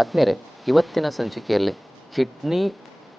ಆತ್ಮೀಯರೇ, ಇವತ್ತಿನ ಸಂಚಿಕೆಯಲ್ಲಿ ಕಿಡ್ನಿ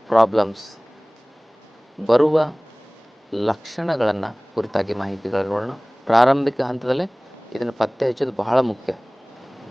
ಪ್ರಾಬ್ಲಮ್ಸ್ ಬರುವ ಲಕ್ಷಣಗಳನ್ನು ಕುರಿತಾಗಿ ಮಾಹಿತಿಗಳನ್ನು ನೋಡೋಣ. ಪ್ರಾರಂಭಿಕ ಹಂತದಲ್ಲೇ ಇದನ್ನು ಪತ್ತೆ ಹಚ್ಚೋದು ಬಹಳ ಮುಖ್ಯ.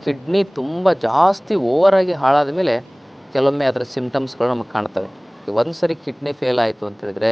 ಕಿಡ್ನಿ ತುಂಬ ಜಾಸ್ತಿ ಓವರಾಗಿ ಹಾಳಾದ ಮೇಲೆ ಕೆಲವೊಮ್ಮೆ ಅದರ ಸಿಮ್ಟಮ್ಸ್ಗಳು ನಮಗೆ ಕಾಣ್ತವೆ. ಒಂದು ಸರಿ ಕಿಡ್ನಿ ಫೇಲ್ ಆಯಿತು ಅಂತ ಹೇಳಿದರೆ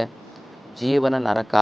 ಜೀವನ ನರಕ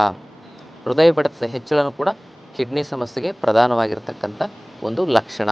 ಹೃದಯ ಬಡಿತದ ಹೆಚ್ಚಳನೂ ಕೂಡ ಕಿಡ್ನಿ ಸಮಸ್ಯೆಗೆ ಪ್ರಧಾನವಾಗಿರ್ತಕ್ಕಂಥ ಒಂದು ಲಕ್ಷಣ.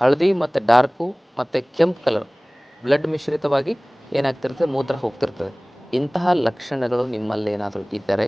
ಹಳದಿ ಮತ್ತು ಡಾರ್ಕು ಮತ್ತು ಕೆಂಪು ಕಲರ್ ಬ್ಲಡ್ ಮಿಶ್ರಿತವಾಗಿ ಏನಾಗ್ತಿರ್ತದೆ ಮೂತ್ರ ಹೋಗ್ತಿರ್ತದೆ. ಇಂತಹ ಲಕ್ಷಣಗಳು ನಿಮ್ಮಲ್ಲಿ ಏನಾದರೂ ಇದ್ದರೆ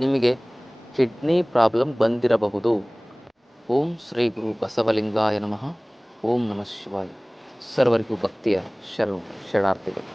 ನಿಮಗೆ ಕಿಡ್ನಿ ಪ್ರಾಬ್ಲಮ್ ಬಂದಿರಬಹುದು. ಓಂ ಶ್ರೀ ಗುರು ಬಸವಲಿಂಗಾಯ ನಮಃ. ಓಂ ನಮಃ ಶಿವಾಯ. ಸರ್ವರಿಗೂ ಭಕ್ತಿಯ ಶರಣ ಶರಣಾರ್ಥಿಗಳು.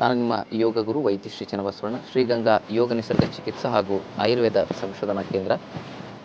ನಾನು ನಿಮ್ಮ ಯೋಗ ಗುರು ವೈದ್ಯ ಶ್ರೀ ಚನ್ನಬಸವಣ್ಣ, ಶ್ರೀಗಂಗಾ ಯೋಗ ನಿಸರ್ಗ ಚಿಕಿತ್ಸಾ ಹಾಗೂ ಆಯುರ್ವೇದ ಸಂಶೋಧನಾ ಕೇಂದ್ರ,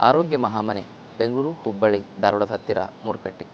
ಆರೋಗ್ಯ ಮಹಾಮನೆ ಬೆಂಗಳೂರು, ಹುಬ್ಬಳ್ಳಿ ಧಾರವಾಡದ ಹತ್ತಿರ ಮೂರ್ಕಟ್ಟಿ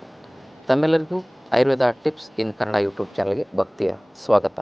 ತಮ್ಮೆಲ್ಲರಿಗೂ Ayurveda tips in Kannada YouTube ಚಾನಲ್ಗೆ ಭಕ್ತಿಯ ಸ್ವಾಗತ.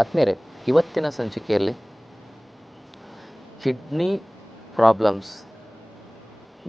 ಆತ್ಮೀಯರೇ, ಇವತ್ತಿನ ಸಂಚಿಕೆಯಲ್ಲಿ ಕಿಡ್ನಿ ಪ್ರಾಬ್ಲಮ್ಸ್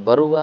ಬರುವ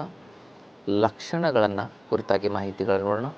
ಲಕ್ಷಣಗಳನ್ನು ಕುರಿತಾಗಿ ಮಾಹಿತಿಗಳನ್ನು ನೋಡೋಣ.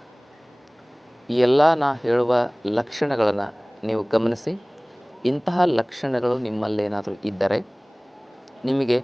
ಈ ಎಲ್ಲ ನಾ ಹೇಳುವ ಲಕ್ಷಣಗಳನ್ನು ನೀವು ಗಮನಿಸಿ. ಇಂತಹ ಲಕ್ಷಣಗಳು ನಿಮ್ಮಲ್ಲೇನಾದರೂ ಇದ್ದರೆ ನಿಮಗೆ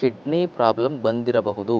ಕಿಡ್ನಿ ಪ್ರಾಬ್ಲಮ್ ಬಂದಿರಬಹುದು.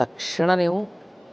ತಕ್ಷಣ ನೀವು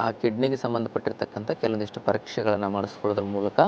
ಆ ಕಿಡ್ನಿಗೆ ಸಂಬಂಧಪಟ್ಟಿರ್ತಕ್ಕಂಥ ಕೆಲವೊಂದಿಷ್ಟು ಪರೀಕ್ಷೆಗಳನ್ನು ಮಾಡಿಸ್ಕೊಳ್ಳೋದ್ರ ಮೂಲಕ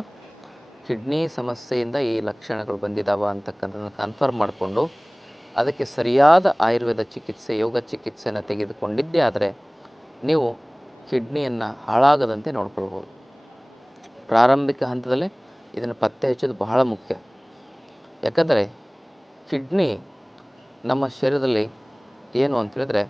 ಕಿಡ್ನಿ ಸಮಸ್ಯೆಯಿಂದ ಈ ಲಕ್ಷಣಗಳು ಬಂದಿದ್ದಾವ ಅಂತಕ್ಕಂಥದ್ದನ್ನು ಕನ್ಫರ್ಮ್ ಮಾಡಿಕೊಂಡು ಅದಕ್ಕೆ ಸರಿಯಾದ ಆಯುರ್ವೇದ ಚಿಕಿತ್ಸೆ, ಯೋಗ ಚಿಕಿತ್ಸೆಯನ್ನು ತೆಗೆದುಕೊಂಡಿದ್ದೇ ಆದರೆ ನೀವು ಕಿಡ್ನಿಯನ್ನು ಹಾಳಾಗದಂತೆ ನೋಡ್ಕೊಳ್ಬೋದು. ಪ್ರಾರಂಭಿಕ ಹಂತದಲ್ಲೇ ಇದನ್ನು ಪತ್ತೆ ಹಚ್ಚೋದು ಬಹಳ ಮುಖ್ಯ. ಯಾಕಂದರೆ ಕಿಡ್ನಿ ನಮ್ಮ ಶರೀರದಲ್ಲಿ ಏನು ಅಂತ ಹೇಳಿದ್ರೆ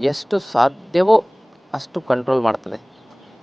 ಎಷ್ಟು ಸಾಧ್ಯವೋ ಅಷ್ಟು ಕಂಟ್ರೋಲ್ ಮಾಡ್ತದೆ.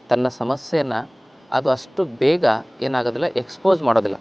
ತನ್ನ ಸಮಸ್ಯೆಯನ್ನು ಅದು ಅಷ್ಟು ಬೇಗ ಏನಾಗೋದಿಲ್ಲ ಎಕ್ಸ್ಪೋಸ್ ಮಾಡೋದಿಲ್ಲ.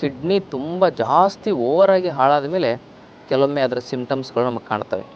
ಕಿಡ್ನಿ ತುಂಬ ಜಾಸ್ತಿ ಓವರಾಗಿ ಹಾಳಾದ ಮೇಲೆ ಕೆಲವೊಮ್ಮೆ ಅದರ ಸಿಮ್ಟಮ್ಸ್ಗಳು ನಮಗೆ ಕಾಣ್ತವೆ.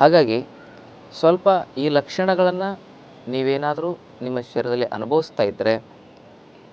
ಹಾಗಾಗಿ ಸ್ವಲ್ಪ ಈ ಲಕ್ಷಣಗಳನ್ನು ನೀವೇನಾದರೂ ನಿಮ್ಮ ಶರೀರದಲ್ಲಿ ಅನುಭವಿಸ್ತಾ ಇದ್ದರೆ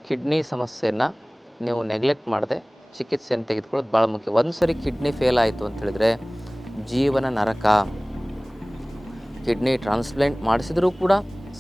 ಕಿಡ್ನಿ ಸಮಸ್ಯೆಯನ್ನು ನೀವು ನೆಗ್ಲೆಕ್ಟ್ ಮಾಡದೆ ಚಿಕಿತ್ಸೆಯನ್ನು ತೆಗೆದುಕೊಳ್ಳೋದು ಭಾಳ ಮುಖ್ಯ. ಒಂದು ಸರಿ ಕಿಡ್ನಿ ಫೇಲ್ ಆಯಿತು ಅಂತ ಹೇಳಿದ್ರೆ ಜೀವನ ನರಕ. ಕಿಡ್ನಿ ಟ್ರಾನ್ಸ್ಪ್ಲಾಂಟ್ ಮಾಡಿಸಿದರೂ ಕೂಡ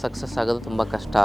ಸಕ್ಸಸ್ ಆಗೋದು ತುಂಬ ಕಷ್ಟ.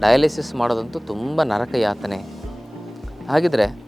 ಡಯಾಲಿಸಿಸ್ ಮಾಡೋದಂತೂ ತುಂಬ ನರಕ ಯಾತನೆ. ಹಾಗಿದ್ರೆ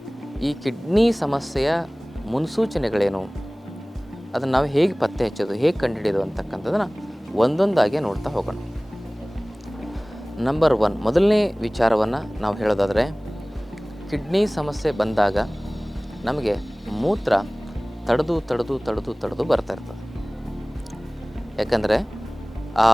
ಈ ಕಿಡ್ನಿ ಸಮಸ್ಯೆಯ ಮುನ್ಸೂಚನೆಗಳೇನು? ಅದನ್ನು ನಾವು ಹೇಗೆ ಪತ್ತೆ ಹಚ್ಚೋದು, ಹೇಗೆ ಕಂಡುಹಿಡಿಯೋದು ಅಂತಕ್ಕಂಥದ್ದನ್ನು ಒಂದೊಂದಾಗಿ ನೋಡ್ತಾ ಹೋಗೋಣ. ನಂಬರ್ ಒನ್, ಮೊದಲನೇ ವಿಚಾರವನ್ನು ನಾವು ಹೇಳೋದಾದರೆ, ಕಿಡ್ನಿ ಸಮಸ್ಯೆ ಬಂದಾಗ ನಮಗೆ ಮೂತ್ರ ತಡೆದು ತಡೆದು ತಡೆದು ತಡೆದು ಬರ್ತಾ ಇರ್ತದೆ. ಯಾಕಂದರೆ ಆ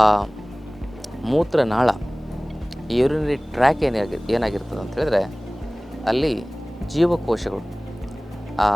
ಮೂತ್ರನಾಳ ಯೂರಿನರಿ ಟ್ರ್ಯಾಕ್ ಏನಾಗಿ ಏನಾಗಿರ್ತದೆ ಅಂತ ಹೇಳಿದ್ರೆ ಅಲ್ಲಿ ಜೀವಕೋಶಗಳು, ಆ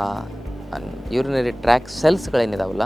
ಯೂರಿನರಿ ಟ್ರ್ಯಾಕ್ ಸೆಲ್ಸ್ಗಳೇನಿದಾವಲ್ಲ,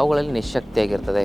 ಅವುಗಳಲ್ಲಿ ನಿಶಕ್ತಿಯಾಗಿರ್ತದೆ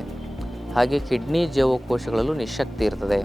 ಹಾಗೆ ಕಿಡ್ನಿ ಜೀವಕೋಶಗಳಲ್ಲೂ ನಿಶಕ್ತಿ ಇರ್ತದೆ.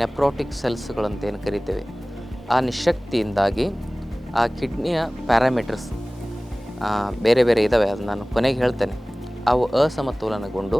ನೆಪ್ರೋಟಿಕ್ ಸೆಲ್ಸ್ಗಳಂತ ಏನು ಕರಿತೇವೆ, ಆ ನಿಶಕ್ತಿಯಿಂದಾಗಿ ಆ ಕಿಡ್ನಿಯ ಪ್ಯಾರಾಮೀಟರ್ಸ್ ಬೇರೆ ಬೇರೆ ಇದ್ದಾವೆ ಅದು ನಾನು ಕೊನೆಗೆ ಹೇಳ್ತೇನೆ. ಅವು ಅಸಮತೋಲನಗೊಂಡು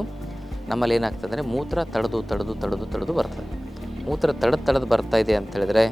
ನಮ್ಮಲ್ಲಿ ಏನಾಗ್ತದೆ ಅಂದರೆ ಮೂತ್ರ ತಡೆದು ತಡೆದು ತಡೆದು ತಡೆದು ಬರ್ತದೆ. ಮೂತ್ರ ತಡೆದು ತಡೆದು ಬರ್ತಾ ಇದೆ ಅಂತ ಹೇಳಿದ್ರೆ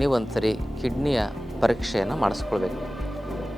ನೀವೊಂದು ಸರಿ ಕಿಡ್ನಿಯ ಪರೀಕ್ಷೆಯನ್ನು ಮಾಡಿಸ್ಕೊಳ್ಬೇಕು.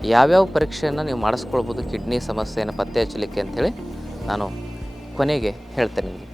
ಯಾವ್ಯಾವ ಪರೀಕ್ಷೆಯನ್ನು ನೀವು ಮಾಡಿಸ್ಕೊಳ್ಬೋದು, ಕಿಡ್ನಿ ಸಮಸ್ಯೆಯನ್ನು ಪತ್ತೆ ಹಚ್ಚಲಿಕ್ಕೆ ಅಂಥೇಳಿ ನಾನು ಕೊನೆಗೆ ಹೇಳ್ತೇನೆ ನಿಮಗೆ.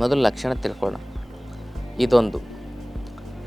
ಮೊದಲು ಲಕ್ಷಣ ತಿಳ್ಕೊಳ್ಳೋಣ. ಇದೊಂದು.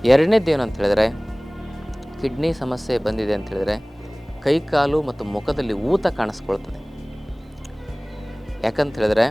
ಎರಡನೇದು ಏನು ಅಂತ ಹೇಳಿದ್ರೆ ಕಿಡ್ನಿ ಸಮಸ್ಯೆ ಬಂದಿದೆ ಅಂತ ಹೇಳಿದ್ರೆ ಕೈ ಕಾಲು ಮತ್ತು ಮುಖದಲ್ಲಿ ಊತ ಕಾಣಿಸ್ಕೊಳ್ತದೆ. ಯಾಕಂತ ಹೇಳಿದ್ರೆ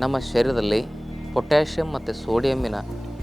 ನಮ್ಮ ಶರೀರದಲ್ಲಿ ಪೊಟ್ಯಾಷಿಯಂ ಮತ್ತು ಸೋಡಿಯಮ್ಮಿನ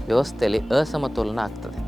ವ್ಯವಸ್ಥೆಯಲ್ಲಿ ಅಸಮತೋಲನ ಆಗ್ತದೆ.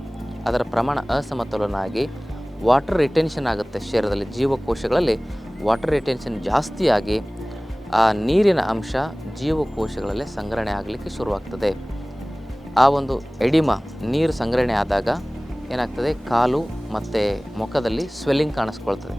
ಅದರ ಪ್ರಮಾಣ ಅಸಮತೋಲನ ಆಗಿ ವಾಟರ್ ರಿಟೆನ್ಷನ್ ಆಗುತ್ತೆ ಶರೀರದಲ್ಲಿ, ಜೀವಕೋಶಗಳಲ್ಲಿ. ವಾಟರ್ ರಿಟೆನ್ಷನ್ ಜಾಸ್ತಿಯಾಗಿ ಆ ನೀರಿನ ಅಂಶ ಜೀವಕೋಶಗಳಲ್ಲಿ ಸಂಗ್ರಹಣೆ ಆಗಲಿಕ್ಕೆ ಶುರುವಾಗ್ತದೆ. ಆ ಒಂದು ಎಡಿಮಾ ನೀರು ಸಂಗ್ರಹಣೆ ಆದಾಗ ಏನಾಗ್ತದೆ? ಕಾಲು ಮತ್ತು ಮುಖದಲ್ಲಿ ಸ್ವೆಲ್ಲಿಂಗ್ ಕಾಣಿಸ್ಕೊಳ್ತದೆ.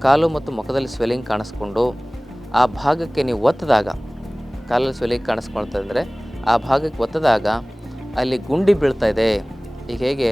ಕಾಲು ಮತ್ತು ಮುಖದಲ್ಲಿ ಸ್ವೆಲ್ಲಿಂಗ್ ಕಾಣಿಸ್ಕೊಂಡು ಆ ಭಾಗಕ್ಕೆ ನೀವು ಒತ್ತಿದಾಗ, ಕಾಲಲ್ಲಿ ಸ್ವೆಲ್ಲಿಂಗ್ ಕಾಣಿಸ್ಕೊಳ್ತದೆ ಇದ್ದರೆ ಆ ಭಾಗಕ್ಕೆ ಒತ್ತಿದಾಗ ಅಲ್ಲಿ ಗುಂಡಿ ಬೀಳ್ತಾ ಇದೆ. ಈಗ ಹೇಗೆ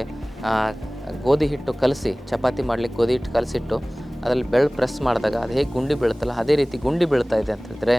ಗೋಧಿ ಹಿಟ್ಟು ಕಲಸಿ, ಚಪಾತಿ ಮಾಡಲಿಕ್ಕೆ ಗೋಧಿ ಹಿಟ್ಟು ಕಲಸಿಟ್ಟು ಅದರಲ್ಲಿ ಬೆಳ್ಳು ಪ್ರೆಸ್ ಮಾಡಿದಾಗ ಅದು ಹೇಗೆ ಗುಂಡಿ ಬೀಳುತ್ತಲ್ಲ ಅದೇ ರೀತಿ ಗುಂಡಿ ಬೀಳ್ತಾ ಇದೆ ಅಂತ ಹೇಳಿದ್ರೆ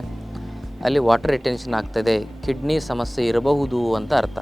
ಅಲ್ಲಿ ವಾಟರ್ ರಿಟೆನ್ಷನ್ ಆಗ್ತದೆ ಕಿಡ್ನಿ ಸಮಸ್ಯೆ ಇರಬಹುದು ಅಂತ ಅರ್ಥ.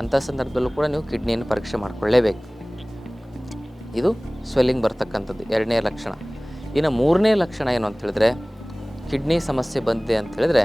ಅಂಥ ಸಂದರ್ಭದಲ್ಲೂ ಕೂಡ ನೀವು ಕಿಡ್ನಿಯನ್ನು ಪರೀಕ್ಷೆ ಮಾಡಿಕೊಳ್ಳೇಬೇಕು. ಇದು ಸ್ವೆಲ್ಲಿಂಗ್ ಬರ್ತಕ್ಕಂಥದ್ದು, ಎರಡನೇ ಲಕ್ಷಣ. ಇನ್ನು ಮೂರನೇ ಲಕ್ಷಣ ಏನು ಅಂತ ಹೇಳಿದ್ರೆ ಕಿಡ್ನಿ ಸಮಸ್ಯೆ ಬಂದಿದೆ ಅಂತ ಹೇಳಿದ್ರೆ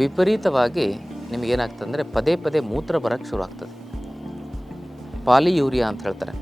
ವಿಪರೀತವಾಗಿ ನಿಮಗೇನಾಗ್ತದೆ ಅಂದರೆ ಪದೇ ಪದೇ ಮೂತ್ರ ಬರೋಕ್ಕೆ ಶುರು ಆಗ್ತದೆ ಪಾಲಿಯೂರಿಯಾ ಅಂತ ಹೇಳ್ತಾರೆ.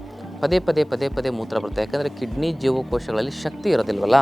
ಪದೇ ಪದೇ ಪದೇ ಪದೇ ಮೂತ್ರ ಬರುತ್ತೆ. ಯಾಕಂದರೆ ಕಿಡ್ನಿ ಜೀವಕೋಶಗಳಲ್ಲಿ ಶಕ್ತಿ ಇರೋದಿಲ್ವಲ್ಲ?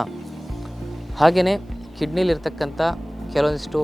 ಹಾಗೆಯೇ ಕಿಡ್ನಿಲಿರ್ತಕ್ಕಂಥ ಕೆಲವೊಂದಿಷ್ಟು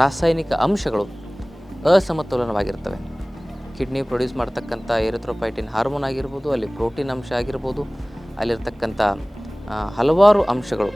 ರಾಸಾಯನಿಕ ಅಂಶಗಳು ಅಸಮತೋಲನವಾಗಿರ್ತವೆ. ಕಿಡ್ನಿ ಪ್ರೊಡ್ಯೂಸ್ ಮಾಡ್ತಕ್ಕಂಥ ಏರಿಥ್ರೋಪೈಟಿನ್ ಹಾರ್ಮೋನ್ ಆಗಿರ್ಬೋದು, ಅಲ್ಲಿ ಪ್ರೋಟೀನ್ ಅಂಶ ಆಗಿರ್ಬೋದು, ಅಲ್ಲಿರ್ತಕ್ಕಂಥ ಹಲವಾರು ಅಂಶಗಳು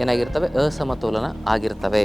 ಏನಾಗಿರ್ತವೆ? ಅಸಮತೋಲನ ಆಗಿರ್ತವೆ.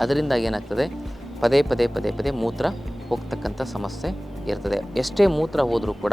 ಅದರಿಂದ ಏನಾಗ್ತದೆ? ಪದೇ ಪದೇ ಪದೇ ಪದೇ ಮೂತ್ರ ಹೋಗ್ತಕ್ಕಂಥ ಸಮಸ್ಯೆ ಇರ್ತದೆ. ಎಷ್ಟೇ ಮೂತ್ರ ಹೋದರೂ ಕೂಡ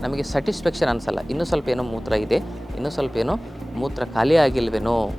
ನಮಗೆ ಸ್ಯಾಟಿಸ್ಫ್ಯಾಕ್ಷನ್ ಅನಿಸಲ್ಲ. ಇನ್ನೂ ಸ್ವಲ್ಪ ಏನೋ ಮೂತ್ರ ಇದೆ, ಇನ್ನೂ ಸ್ವಲ್ಪ ಏನೋ ಮೂತ್ರ ಖಾಲಿ ಆಗಿಲ್ವೇನೋ,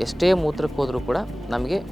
ಎಷ್ಟೇ ಮೂತ್ರಕ್ಕೆ ಹೋದರೂ ಕೂಡ ನಮಗೆ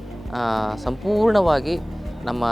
ಸಂಪೂರ್ಣವಾಗಿ ನಮ್ಮ,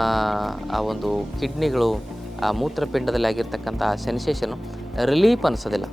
ಆ, ಒಂದು ಕಿಡ್ನಿಗಳು, ಆ, ಮೂತ್ರಪಿಂಡದಲ್ಲಿ ಆಗಿರ್ತಕ್ಕಂಥ ಸೆನ್ಸೇಷನು ರಿಲೀಫ್ ಅನಿಸೋದಿಲ್ಲ.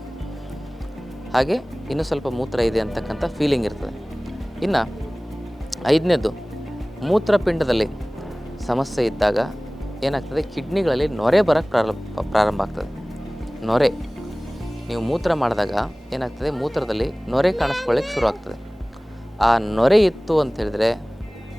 ಹಾಗೆ ಇನ್ನೂ ಸ್ವಲ್ಪ ಮೂತ್ರ ಇದೆ ಅಂತಕ್ಕಂಥ ಫೀಲಿಂಗ್ ಇರ್ತದೆ. ಇನ್ನು ಐದನೇದು, ಮೂತ್ರಪಿಂಡದಲ್ಲಿ ಸಮಸ್ಯೆ ಇದ್ದಾಗ ಏನಾಗ್ತದೆ ಕಿಡ್ನಿಗಳಲ್ಲಿ ನೊರೆ ಬರೋಕ್ಕೆ ಪ್ರಾರಂಭ ಪ್ರಾರಂಭ ಆಗ್ತದೆ. ನೊರೆ, ನೀವು ಮೂತ್ರ ಮಾಡಿದಾಗ ಏನಾಗ್ತದೆ, ಮೂತ್ರದಲ್ಲಿ ನೊರೆ ಕಾಣಿಸ್ಕೊಳ್ಳಿಕ್ಕೆ ಶುರು ಆಗ್ತದೆ. ಆ ನೊರೆ ಇತ್ತು ಅಂತ ಹೇಳಿದ್ರೆ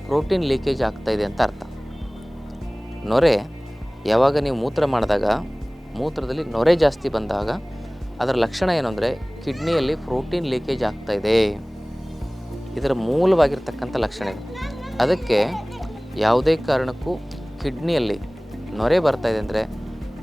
ಪ್ರೋಟೀನ್ ಲೀಕೇಜ್ ಆಗ್ತಾಯಿದೆ ಅಂತ ಅರ್ಥ. ನೊರೆ, ಯಾವಾಗ ನೀವು ಮೂತ್ರ ಮಾಡಿದಾಗ, ಮೂತ್ರದಲ್ಲಿ ನೊರೆ ಜಾಸ್ತಿ ಬಂದಾಗ ಅದರ ಲಕ್ಷಣ ಏನು ಅಂದರೆ ಕಿಡ್ನಿಯಲ್ಲಿ ಪ್ರೋಟೀನ್ ಲೀಕೇಜ್ ಆಗ್ತಾ ಇದೆ. ಇದರ ಮೂಲವಾಗಿರ್ತಕ್ಕಂಥ ಲಕ್ಷಣ ಇದು. ಅದಕ್ಕೆ ಯಾವುದೇ ಕಾರಣಕ್ಕೂ ಕಿಡ್ನಿಯಲ್ಲಿ ನೊರೆ ಬರ್ತಾ ಇದೆ ಅಂದರೆ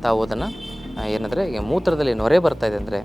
ತಾವು ಅದನ್ನು ಏನಂದರೆ ಮೂತ್ರದಲ್ಲಿ ನೊರೆ ಬರ್ತಾ ಇದೆ ಅಂದರೆ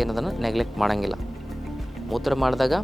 ಏನದನ್ನು ನೆಗ್ಲೆಕ್ಟ್ ಮಾಡೋಂಗಿಲ್ಲ. ಮೂತ್ರ ಮಾಡಿದಾಗ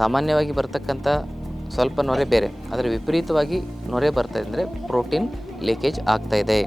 ಸಾಮಾನ್ಯವಾಗಿ ಬರ್ತಕ್ಕಂಥ ಸ್ವಲ್ಪ ನೊರೆ ಬೇರೆ, ಆದರೆ ವಿಪರೀತವಾಗಿ ನೊರೆ ಬರ್ತಾ ಇದೆ ಅಂದರೆ ಪ್ರೋಟೀನ್ ಲೀಕೇಜ್ ಆಗ್ತಾ ಇದೆ.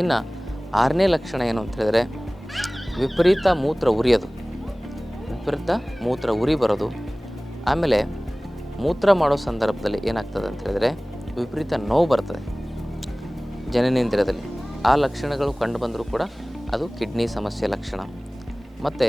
ಇನ್ನು ಆರನೇ ಲಕ್ಷಣ ಏನು ಅಂತ ಹೇಳಿದ್ರೆ ವಿಪರೀತ ಮೂತ್ರ ಉರಿಯೋದು. ವಿಪರೀತ ಮೂತ್ರ ಉರಿ ಬರೋದು. ಆಮೇಲೆ ಮೂತ್ರ ಮಾಡೋ ಸಂದರ್ಭದಲ್ಲಿ ಏನಾಗ್ತದೆ ಅಂತ ಹೇಳಿದ್ರೆ ವಿಪರೀತ ನೋವು ಬರ್ತದೆ ಜನನೇಂದ್ರಿಯದಲ್ಲಿ. ಆ ಲಕ್ಷಣಗಳು ಕಂಡು ಬಂದರೂ ಕೂಡ ಅದು ಕಿಡ್ನಿ ಸಮಸ್ಯೆ ಲಕ್ಷಣ. ಮತ್ತು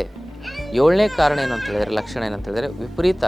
ಏಳನೇ ಕಾರಣ ಏನು ಅಂತ ಹೇಳಿದ್ರೆ, ಲಕ್ಷಣ ಏನಂತ ಹೇಳಿದರೆ ವಿಪರೀತ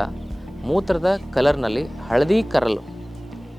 ಮೂತ್ರದ ಕಲರ್ನಲ್ಲಿ ಹಳದಿ ಕರಲು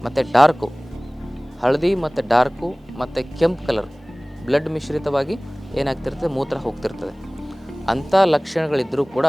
ಮತ್ತು ಡಾರ್ಕು. ಹಳದಿ ಮತ್ತು ಡಾರ್ಕು ಮತ್ತು ಕೆಂಪು ಕಲರ್. ಬ್ಲಡ್ ಮಿಶ್ರಿತವಾಗಿ ಏನಾಗ್ತಿರ್ತದೆ ಮೂತ್ರ ಹೋಗ್ತಿರ್ತದೆ. ಅಂಥ ಲಕ್ಷಣಗಳಿದ್ದರೂ ಕೂಡ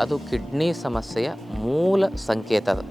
ಅದು ಕಿಡ್ನಿ ಸಮಸ್ಯೆಯ ಮೂಲ ಸಂಕೇತ ಅದು.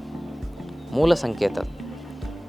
ಮೂಲ ಸಂಕೇತ ಅದು.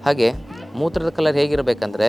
ಹಾಗೆ ಮೂತ್ರದ ಕಲರ್ ಹೇಗಿರಬೇಕಂದ್ರೆ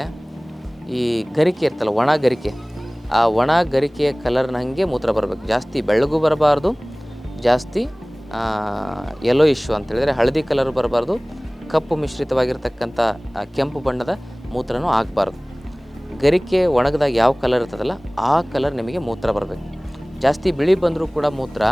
ಈ ಗರಿಕೆ ಇರ್ತಲ್ಲ, ಒಣ ಗರಿಕೆ. ಆ ಒಣ ಗರಿಕೆಯ ಕಲರ್ನ ಹಾಗೆ ಮೂತ್ರ ಬರಬೇಕು. ಜಾಸ್ತಿ ಬೆಳ್ಳಗೂ ಬರಬಾರ್ದು, ಜಾಸ್ತಿ ಯೆಲ್ಲೋ ಇಶ್ಯೂ ಅಂತ ಹೇಳಿದರೆ ಹಳದಿ ಕಲರ್ ಬರಬಾರ್ದು, ಕಪ್ಪು ಮಿಶ್ರಿತವಾಗಿರ್ತಕ್ಕಂಥ ಕೆಂಪು ಬಣ್ಣದ ಮೂತ್ರನೂ ಆಗಬಾರ್ದು. ಗರಿಕೆ ಒಣಗಿದಾಗ ಯಾವ ಕಲರ್ ಇರ್ತದಲ್ಲ, ಆ ಕಲರ್ ನಿಮಗೆ ಮೂತ್ರ ಬರಬೇಕು. ಜಾಸ್ತಿ ಬಿಳಿ ಬಂದರೂ ಕೂಡ ಮೂತ್ರ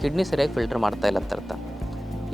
ಕಿಡ್ನಿ ಸರಿಯಾಗಿ ಫಿಲ್ಟರ್ ಮಾಡ್ತಾ ಇಲ್ಲ ಅಂತ ಅರ್ಥ.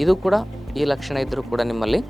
ಇದು ಕೂಡ ಈ ಲಕ್ಷಣ ಇದ್ದರೂ ಕೂಡ ನಿಮ್ಮಲ್ಲಿ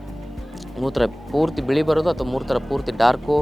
ಮೂತ್ರ ಪೂರ್ತಿ ಬಿಳಿ ಬರೋದು ಅಥವಾ ಮೂತ್ರ ಪೂರ್ತಿ ಡಾರ್ಕು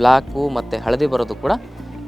ಬ್ಲ್ಯಾಕು ಮತ್ತು ಹಳದಿ ಬರೋದು ಕೂಡ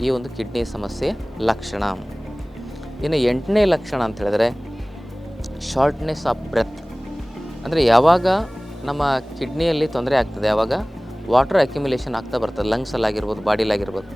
ಈ ಒಂದು ಕಿಡ್ನಿ ಸಮಸ್ಯೆಯ ಲಕ್ಷಣ. ಇನ್ನು ಎಂಟನೇ ಲಕ್ಷಣ ಅಂತ ಹೇಳಿದ್ರೆ ಶಾರ್ಟ್ನೆಸ್ ಆಫ್ ಬ್ರೆತ್ ಅಂದರೆ ಯಾವಾಗ ನಮ್ಮ ಕಿಡ್ನಿಯಲ್ಲಿ ತೊಂದರೆ ಆಗ್ತದೆ, ಯಾವಾಗ ವಾಟರ್ ಅಕ್ಯುಮುಲೇಷನ್ ಆಗ್ತಾ ಬರ್ತದೆ ಲಂಗ್ಸಲ್ಲಾಗಿರ್ಬೋದು ಬಾಡಿಲಾಗಿರ್ಬೋದು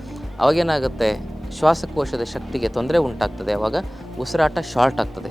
ಅವಾಗೇನಾಗುತ್ತೆ? ಶ್ವಾಸಕೋಶದ ಶಕ್ತಿಗೆ ತೊಂದರೆ ಉಂಟಾಗ್ತದೆ. ಅವಾಗ ಉಸಿರಾಟ ಶಾರ್ಟ್ ಆಗ್ತದೆ.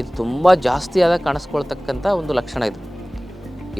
ಇದು ತುಂಬ ಜಾಸ್ತಿ ಕಾಣಿಸ್ಕೊಳ್ತಕ್ಕಂಥ ಒಂದು ಲಕ್ಷಣ ಇದು.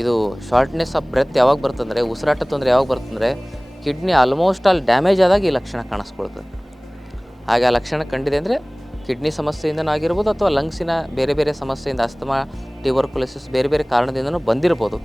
ಇದು ಶಾರ್ಟ್ನೆಸ್ ಆಫ್ ಬ್ರೆತ್ ಯಾವಾಗ ಬರ್ತಂದರೆ, ಉಸಿರಾಟ ತೊಂದರೆ ಯಾವಾಗ ಬರ್ತಂದರೆ, ಕಿಡ್ನಿ ಆಲ್ಮೋಸ್ಟ್ ಆಲ್ ಡ್ಯಾಮೇಜ್ ಆದಾಗ ಈ ಲಕ್ಷಣ ಕಾಣಿಸ್ಕೊಳ್ತದೆ. ಹಾಗೆ ಆ ಲಕ್ಷಣ ಕಂಡಿದೆ ಅಂದರೆ ಕಿಡ್ನಿ ಸಮಸ್ಯೆಯಿಂದನೂ ಆಗಿರ್ಬೋದು ಅಥವಾ ಲಂಗ್ಸಿನ ಬೇರೆ ಬೇರೆ ಸಮಸ್ಯೆಯಿಂದ, ಅಸ್ತಮಾ ಟ್ಯೂಬರ್ಕುಲೋಸಿಸ್ ಬೇರೆ ಬೇರೆ ಕಾರಣದಿಂದನೂ ಬಂದಿರ್ಬೋದು.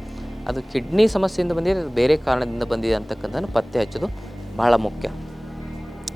ಅದು ಕಿಡ್ನಿ ಸಮಸ್ಯೆಯಿಂದ ಬಂದಿದೆ ಬೇರೆ ಕಾರಣದಿಂದ ಬಂದಿದೆ ಅಂತಕ್ಕಂಥದ್ದು ಪತ್ತೆ ಹಚ್ಚೋದು ಬಹಳ ಮುಖ್ಯ.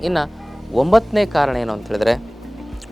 ಇನ್ನು ಒಂಬತ್ತನೇ ಕಾರಣ ಏನು ಅಂತ ಹೇಳಿದ್ರೆ,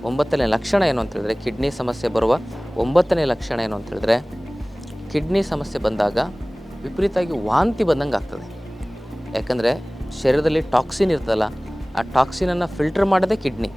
ಒಂಬತ್ತನೇ ಲಕ್ಷಣ ಏನು ಅಂತ ಹೇಳಿದ್ರೆ, ಕಿಡ್ನಿ ಸಮಸ್ಯೆ ಬರುವ ಒಂಬತ್ತನೇ ಲಕ್ಷಣ ಏನು ಅಂತ ಹೇಳಿದ್ರೆ, ಕಿಡ್ನಿ ಸಮಸ್ಯೆ ಬಂದಾಗ ವಿಪರೀತವಾಗಿ ವಾಂತಿ ಬಂದಂಗೆ ಆಗ್ತದೆ. ಯಾಕಂದರೆ ಶರೀರದಲ್ಲಿ ಟಾಕ್ಸಿನ್ ಇರ್ತದಲ್ಲ, ಆ ಟಾಕ್ಸಿನನ್ನು ಫಿಲ್ಟರ್ ಮಾಡೋದೇ ಕಿಡ್ನಿ.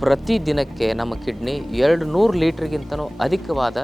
ಪ್ರತಿ ದಿನಕ್ಕೆ ನಮ್ಮ ಕಿಡ್ನಿ ಎರಡು ನೂರು ಲೀಟ್ರಿಗಿಂತನೂ ಅಧಿಕವಾದ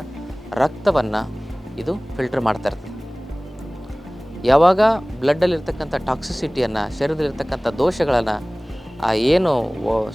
ರಕ್ತವನ್ನು ಇದು ಫಿಲ್ಟರ್ ಮಾಡ್ತಾ ಇರ್ತದೆ ಯಾವಾಗ ಬ್ಲಡ್ಡಲ್ಲಿರ್ತಕ್ಕಂಥ ಟಾಕ್ಸಿಸಿಟಿಯನ್ನು ಶರೀರದಲ್ಲಿರ್ತಕ್ಕಂಥ ದೋಷಗಳನ್ನು, ಆ ಏನು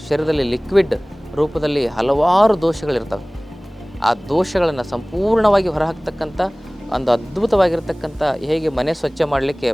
ಶರೀರದಲ್ಲಿ ಲಿಕ್ವಿಡ್ ರೂಪದಲ್ಲಿ ಹಲವಾರು ದೋಷಗಳಿರ್ತವೆ ಆ ದೋಷಗಳನ್ನು ಸಂಪೂರ್ಣವಾಗಿ ಹೊರಹಾಕ್ತಕ್ಕಂಥ, ಒಂದು ಅದ್ಭುತವಾಗಿರ್ತಕ್ಕಂಥ ಹೇಗೆ ಮನೆ ಸ್ವಚ್ಛ ಮಾಡಲಿಕ್ಕೆ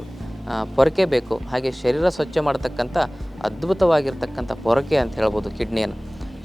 ಪೊರಕೆ ಬೇಕು, ಹಾಗೆ ಶರೀರ ಸ್ವಚ್ಛ ಮಾಡ್ತಕ್ಕಂಥ ಅದ್ಭುತವಾಗಿರ್ತಕ್ಕಂಥ ಪೊರಕೆ ಅಂತ ಹೇಳ್ಬೋದು ಕಿಡ್ನಿಯನ್ನು.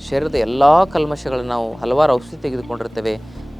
ಶರೀರದ ಎಲ್ಲ ಕಲ್ಮಶಗಳನ್ನು ನಾವು ಹಲವಾರು ಔಷಧಿ ತೆಗೆದುಕೊಂಡಿರ್ತೇವೆ.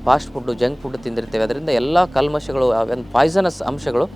ಫಾಸ್ಟ್ ಫುಡ್ಡು ಜಂಕ್ ಫುಡ್ ತಿಂದಿರ್ತೇವೆ. ಅದರಿಂದ ಎಲ್ಲ ಕಲ್ಮಶಗಳು ಅವೇನು ಪಾಯ್ಸನಸ್ ಅಂಶಗಳು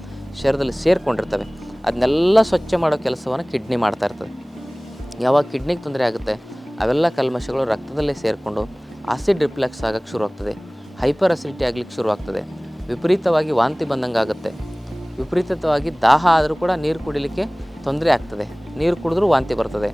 ಶರೀರದಲ್ಲಿ ಸೇರಿಕೊಂಡಿರ್ತವೆ. ಅದನ್ನೆಲ್ಲ ಸ್ವಚ್ಛ ಮಾಡೋ ಕೆಲಸವನ್ನು ಕಿಡ್ನಿ ಮಾಡ್ತಾ ಇರ್ತದೆ. ಯಾವಾಗ ಕಿಡ್ನಿಗೆ ತೊಂದರೆ ಆಗುತ್ತೆ, ಅವೆಲ್ಲ ಕಲ್ಮಶಗಳು ರಕ್ತದಲ್ಲೇ ಸೇರಿಕೊಂಡು ಆಸಿಡ್ ರಿಫ್ಲೆಕ್ಸ್ ಆಗೋಕ್ಕೆ ಶುರುವಾಗ್ತದೆ ಹೈಪರ್ ಅಸಿಡಿಟಿ ಆಗ್ಲಿಕ್ಕೆ ಶುರುವಾಗ್ತದೆ ವಿಪರೀತವಾಗಿ ವಾಂತಿ ಬಂದಂಗೆ ಆಗುತ್ತೆ. ವಿಪರೀತವಾಗಿ ದಾಹ ಆದರೂ ಕೂಡ ನೀರು ಕುಡಿಲಿಕ್ಕೆ ತೊಂದರೆ ಆಗ್ತದೆ. ನೀರು ಕುಡಿದ್ರೂ ವಾಂತಿ ಬರ್ತದೆ.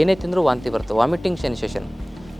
ಏನೇ ತಿಂದರೂ ವಾಂತಿ ಬರ್ತದೆ ವಾಮಿಟಿಂಗ್ ಸೆನ್ಸೇಷನ್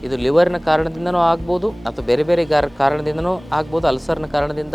ಇದು ಲಿವರ್ನ ಕಾರಣದಿಂದನೂ ಆಗ್ಬೋದು ಅಥವಾ ಬೇರೆ ಬೇರೆ ಗಾರ ಕಾರಣದಿಂದನೂ ಆಗ್ಬೋದು, ಅಲ್ಸರ್ನ ಕಾರಣದಿಂದ,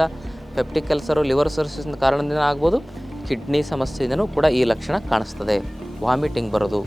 ಪೆಪ್ಟಿಕ್ ಅಲ್ಸರು, ಲಿವರ್ ಸರ್ಸಿಸ್ನ ಕಾರಣದಿಂದ ಆಗ್ಬೋದು, ಕಿಡ್ನಿ ಸಮಸ್ಯೆಯಿಂದನೂ ಕೂಡ ಈ ಲಕ್ಷಣ ಕಾಣಿಸ್ತದೆ. ವಾಮಿಟಿಂಗ್ ಬರೋದು.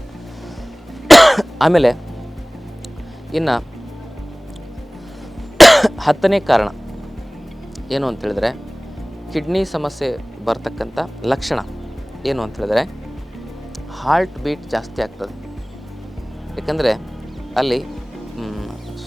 ಆಮೇಲೆ, ಇನ್ನು ಹತ್ತನೇ ಕಾರಣ ಏನು ಅಂತೇಳಿದ್ರೆ ಕಿಡ್ನಿ ಸಮಸ್ಯೆ ಬರ್ತಕ್ಕಂಥ ಲಕ್ಷಣ ಏನು ಅಂತೇಳಿದ್ರೆ ಹಾರ್ಟ್ ಬೀಟ್ ಜಾಸ್ತಿ ಆಗ್ತದೆ. ಯಾಕಂದರೆ ಅಲ್ಲಿ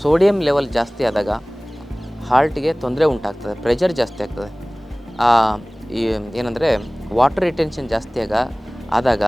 ಸೋಡಿಯಂ ಲೆವೆಲ್ ಜಾಸ್ತಿ ಆದಾಗ ಹಾರ್ಟ್ಗೆ ತೊಂದರೆ ಉಂಟಾಗ್ತದೆ, ಪ್ರೆಷರ್ ಜಾಸ್ತಿ ಆಗ್ತದೆ. ಈ ಏನಂದರೆ ವಾಟರ್ ರಿಟೆನ್ಷನ್ ಜಾಸ್ತಿ ಆಗ, ಆದಾಗ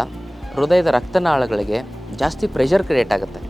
ಹೃದಯದ ರಕ್ತನಾಳಗಳಿಗೆ ಜಾಸ್ತಿ ಪ್ರೆಷರ್ ಕ್ರಿಯೇಟ್ ಆಗುತ್ತೆ.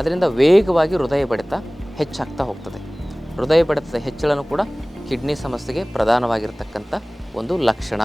ಅದರಿಂದ ವೇಗವಾಗಿ ಹೃದಯ ಬಡಿತ ಹೆಚ್ಚಾಗ್ತಾ ಹೋಗ್ತದೆ. ಹೃದಯ ಬಡಿತದ ಹೆಚ್ಚಳನು ಕೂಡ ಕಿಡ್ನಿ ಸಮಸ್ಯೆಗೆ ಪ್ರಧಾನವಾಗಿರ್ತಕ್ಕಂಥ ಒಂದು ಲಕ್ಷಣ.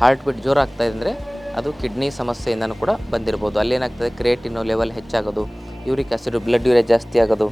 ಹಾರ್ಟ್ ಬೀಟ್ ಜೋರಾಗ್ತಾ ಅಂದರೆ ಅದು ಕಿಡ್ನಿ ಸಮಸ್ಯೆಯಿಂದನೂ ಕೂಡ ಬಂದಿರ್ಬೋದು. ಅಲ್ಲೇನಾಗ್ತದೆ? ಕ್ರಿಯೇಟಿನೋ ಲೆವೆಲ್ ಹೆಚ್ಚಾಗೋದು ಯೂರಿಕ್ ಆ್ಯಸಿಡ್ ಬ್ಲಡ್ ಯೂರಿಯಾ ಜಾಸ್ತಿ ಆಗೋದು,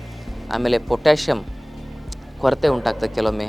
ಆಮೇಲೆ ಪೊಟ್ಯಾಷಿಯಮ್ ಕೊರತೆ ಉಂಟಾಗ್ತದೆ ಕೆಲವೊಮ್ಮೆ.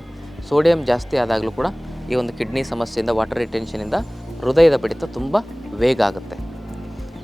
ಸೋಡಿಯಂ ಜಾಸ್ತಿ ಆದಾಗಲೂ ಕೂಡ ಈ ಒಂದು ಕಿಡ್ನಿ ಸಮಸ್ಯೆಯಿಂದ ವಾಟರ್ ರಿಟೆನ್ಷನಿಂದ ಹೃದಯದ ಬಡಿತ ತುಂಬ ವೇಗ ಆಗುತ್ತೆ.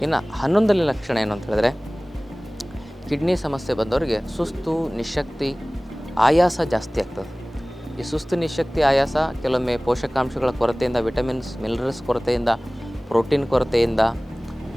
ಇನ್ನು ಹನ್ನೊಂದನೇ ಲಕ್ಷಣ ಏನು ಅಂತ ಹೇಳಿದ್ರೆ ಕಿಡ್ನಿ ಸಮಸ್ಯೆ ಬಂದವರಿಗೆ ಸುಸ್ತು, ನಿಶಕ್ತಿ, ಆಯಾಸ ಜಾಸ್ತಿ ಆಗ್ತದೆ. ಈ ಸುಸ್ತು, ನಿಶಕ್ತಿ, ಆಯಾಸ ಕೆಲವೊಮ್ಮೆ ಪೋಷಕಾಂಶಗಳ ಕೊರತೆಯಿಂದ ವಿಟಮಿನ್ಸ್ ಮಿನರಲ್ಸ್ ಕೊರತೆಯಿಂದ ಪ್ರೋಟೀನ್ ಕೊರತೆಯಿಂದ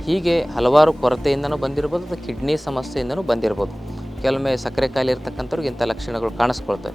ಹೀಗೆ ಹಲವಾರು ಕೊರತೆಯಿಂದನೂ ಬಂದಿರ್ಬೋದು ಅಥವಾ ಕಿಡ್ನಿ ಸಮಸ್ಯೆಯಿಂದನೂ ಬಂದಿರ್ಬೋದು. ಕೆಲವೊಮ್ಮೆ ಸಕ್ಕರೆ ಕಾಯಿಲೆ ಇರ್ತಕ್ಕಂಥವ್ರಿಗೆ ಇಂಥ ಲಕ್ಷಣಗಳು ಕಾಣಿಸ್ಕೊಳ್ತವೆ.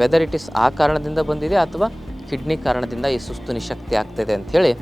ವೆದರ್ ಇಟ್ ಇಸ್ ಆ ಕಾರಣದಿಂದ ಬಂದಿದೆ ಅಥವಾ ಕಿಡ್ನಿ ಕಾರಣದಿಂದ ಈ ಸುಸ್ತು ನಿಶಕ್ತಿ ಆಗ್ತಿದೆ ಅಂಥೇಳಿ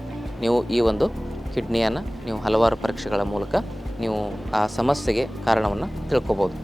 ನೀವು ಈ ಒಂದು ಕಿಡ್ನಿಯನ್ನು ನೀವು ಹಲವಾರು ಪರೀಕ್ಷೆಗಳ ಮೂಲಕ ನೀವು ಆ ಸಮಸ್ಯೆಗೆ ಕಾರಣವನ್ನು ತಿಳ್ಕೊಬೋದು.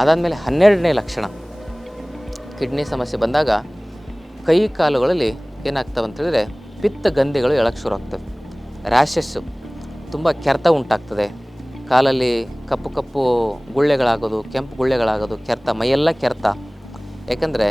ಅದಾದಮೇಲೆ ಹನ್ನೆರಡನೇ ಲಕ್ಷಣ. ಕಿಡ್ನಿ ಸಮಸ್ಯೆ ಬಂದಾಗ ಕೈ ಕಾಲುಗಳಲ್ಲಿ ಏನಾಗ್ತವೆ ಅಂತೇಳಿದರೆ ಪಿತ್ತ ಗಂಧೆಗಳು ಎಳಕ್ಕೆ ಶುರು ಆಗ್ತವೆ. ರ್ಯಾಷಸ್ಸು ತುಂಬ ಕೆರೆತ ಉಂಟಾಗ್ತದೆ. ಕಾಲಲ್ಲಿ ಕಪ್ಪು ಕಪ್ಪು ಗುಳ್ಳೆಗಳಾಗೋದು, ಕೆಂಪು ಗುಳ್ಳೆಗಳಾಗೋದು ಕೆರೆತ, ಮೈಯೆಲ್ಲ ಕೆರೆತ. ಯಾಕಂದರೆ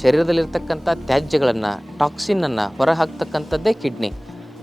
ಶರೀರದಲ್ಲಿರ್ತಕ್ಕಂಥ ತ್ಯಾಜ್ಯಗಳನ್ನು ಟಾಕ್ಸಿನನ್ನು ಹೊರಹಾಕ್ತಕ್ಕಂಥದ್ದೇ ಕಿಡ್ನಿ.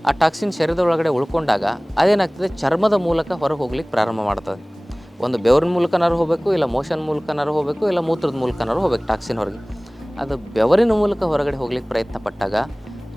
ಆ ಟಾಕ್ಸಿನ್ ಶರೀರದ ಒಳಗಡೆ ಉಳ್ಕೊಂಡಾಗ ಅದೇನಾಗ್ತದೆ? ಚರ್ಮದ ಮೂಲಕ ಹೊರ ಹೋಗ್ಲಿಕ್ಕೆ ಪ್ರಾರಂಭ ಮಾಡ್ತದೆ. ಒಂದು ಬೆವರಿನ ಮೂಲಕನಾರು ಹೋಗಬೇಕು, ಇಲ್ಲ ಮೋಷನ್ ಮೂಲಕನಾರು ಹೋಗಬೇಕು, ಇಲ್ಲ ಮೂತ್ರದ ಮೂಲಕನಾರು ಹೋಗ್ಬೇಕು ಟಾಕ್ಸಿನ್ ಹೊರಗೆ. ಅದು ಬೆವರಿನ ಮೂಲಕ ಹೊರಗಡೆ ಹೋಗ್ಲಿಕ್ಕೆ ಪ್ರಯತ್ನ ಪಟ್ಟಾಗ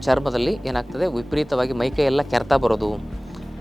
ಚರ್ಮದಲ್ಲಿ ಏನಾಗ್ತದೆ? ವಿಪರೀತವಾಗಿ ಮೈಕೈ ಎಲ್ಲ ಕೆರೆತ ಬರೋದು.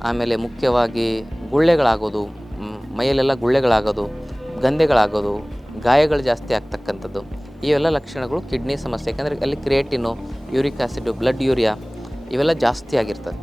ಆಮೇಲೆ ಮುಖ್ಯವಾಗಿ ಗುಳ್ಳೆಗಳಾಗೋದು ಮೈಯಲ್ಲೆಲ್ಲ ಗುಳ್ಳೆಗಳಾಗೋದು ಗಂದೆಗಳಾಗೋದು ಗಾಯಗಳು ಜಾಸ್ತಿ ಆಗ್ತಕ್ಕಂಥದ್ದು. ಇವೆಲ್ಲ ಲಕ್ಷಣಗಳು ಕಿಡ್ನಿ ಸಮಸ್ಯೆ, ಯಾಕಂದರೆ ಅಲ್ಲಿ creatine uric acid blood urea ಇವೆಲ್ಲ ಜಾಸ್ತಿ ಆಗಿರ್ತದೆ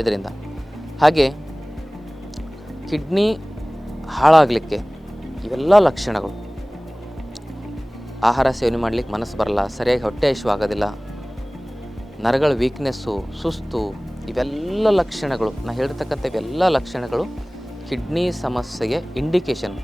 ಇದರಿಂದ. ಹಾಗೆ ಕಿಡ್ನಿ ಹಾಳಾಗಲಿಕ್ಕೆ ಇವೆಲ್ಲ ಲಕ್ಷಣಗಳು. ಆಹಾರ ಸೇವನೆ ಮಾಡಲಿಕ್ಕೆ ಮನಸ್ಸು ಬರಲ್ಲ, ಸರಿಯಾಗಿ ಹೊಟ್ಟೆ ಹಸಿವಾಗೋದಿಲ್ಲ, ನರಗಳ ವೀಕ್ನೆಸ್ಸು ಸುಸ್ತು ಇವೆಲ್ಲ ಲಕ್ಷಣಗಳು ನಾನು ಹೇಳಿರ್ತಕ್ಕಂಥ ಇವೆಲ್ಲ ಲಕ್ಷಣಗಳು ಕಿಡ್ನಿ ಸಮಸ್ಯೆಗೆ ಇಂಡಿಕೇಶನ್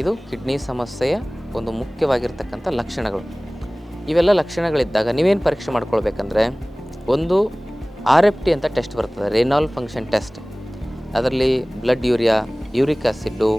ಇದು ಕಿಡ್ನಿ ಸಮಸ್ಯೆಯ ಒಂದು ಮುಖ್ಯವಾಗಿರ್ತಕ್ಕಂಥ ಲಕ್ಷಣಗಳು. ಇವೆಲ್ಲ ಲಕ್ಷಣಗಳಿದ್ದಾಗ ನೀವೇನು ಪರೀಕ್ಷೆ ಮಾಡ್ಕೊಳ್ಬೇಕಂದ್ರೆ, ಒಂದು ಆರ್ ಎಫ್ ಟಿ ಅಂತ ಟೆಸ್ಟ್ ಬರ್ತದೆ ರೇನಾಲ್ ಫಂಕ್ಷನ್ ಟೆಸ್ಟ್ ಅದರಲ್ಲಿ ಬ್ಲಡ್ ಯೂರಿಯಾ ಯೂರಿಕ್ ಆ್ಯಸಿಡ್ಡು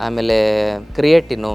ಆಮೇಲೆ ಕ್ರಿಯೇಟಿನು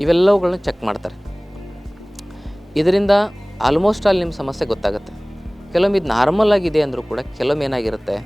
ಇವೆಲ್ಲವುಗಳನ್ನ ಚೆಕ್ ಮಾಡ್ತಾರೆ. ಇದರಿಂದ ಆಲ್ಮೋಸ್ಟ್ ಆಲ್ ನಿಮ್ಮ ಸಮಸ್ಯೆ ಗೊತ್ತಾಗುತ್ತೆ. ಕೆಲವೊಮ್ಮೆ ಇದು ನಾರ್ಮಲ್ ಆಗಿದೆ ಅಂದರೂ ಕೂಡ ಕೆಲವೊಮ್ಮೆ ಏನಾಗಿರುತ್ತೆ,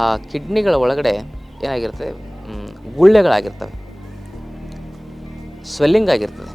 ಆ ಕಿಡ್ನಿಗಳ ಒಳಗಡೆ ಏನಾಗಿರುತ್ತೆ ಗುಳ್ಳೆಗಳಾಗಿರ್ತವೆ. ಸ್ವೆಲ್ಲಿಂಗ್ ಆಗಿರ್ತದೆ.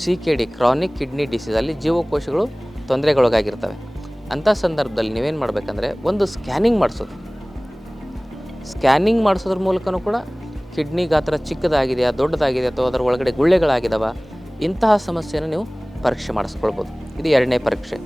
C K D chronic kidney disease ಅಲ್ಲಿ ಜೀವಕೋಶಗಳು ತೊಂದರೆಗೊಳಗಾಗಿರ್ತವೆ. ಅಂಥ ಸಂದರ್ಭದಲ್ಲಿ ನೀವೇನು ಮಾಡಬೇಕಂದ್ರೆ ಒಂದು ಸ್ಕ್ಯಾನಿಂಗ್ ಮಾಡಿಸೋದು. ಸ್ಕ್ಯಾನಿಂಗ್ ಮಾಡಿಸೋದ್ರ ಮೂಲಕನೂ ಕೂಡ ಕಿಡ್ನಿ ಗಾತ್ರ ಚಿಕ್ಕದಾಗಿದೆಯಾ ದೊಡ್ಡದಾಗಿದೆ ಅಥವಾ ಅದರ ಒಳಗಡೆ ಗುಳ್ಳೆಗಳಾಗಿದಾವ, ಇಂತಹ ಸಮಸ್ಯೆಯನ್ನು ನೀವು ಪರೀಕ್ಷೆ ಮಾಡಿಸ್ಕೊಳ್ಬೋದು. ಇದು ಎರಡನೇ ಪರೀಕ್ಷೆ.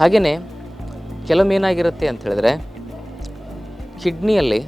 ಹಾಗೆಯೇ ಕೆಲವೊಮ್ಮೆ ಏನಾಗಿರುತ್ತೆ ಅಂತ ಹೇಳಿದ್ರೆ, ಕಿಡ್ನಿಯಲ್ಲಿ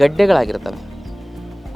ಗಡ್ಡೆಗಳಾಗಿರ್ತವೆ.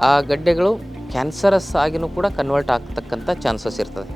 ಆ ಗಡ್ಡೆಗಳು ಕ್ಯಾನ್ಸರಸ್ ಆಗಿನೂ ಕೂಡ ಕನ್ವರ್ಟ್ ಆಗ್ತಕ್ಕಂಥ ಚಾನ್ಸಸ್ ಇರ್ತದೆ.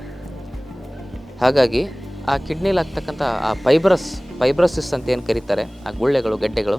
ಹಾಗಾಗಿ ಆ ಕಿಡ್ನಿಲಿ ಆಗ್ತಕ್ಕಂಥ ಆ ಫೈಬ್ರಸ್ ಫೈಬ್ರಸಿಸ್ ಅಂತ ಏನು ಕರೀತಾರೆ, ಆ ಗುಳ್ಳೆಗಳು, ಗಡ್ಡೆಗಳು,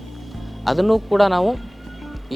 ಅದನ್ನು ಕೂಡ ನಾವು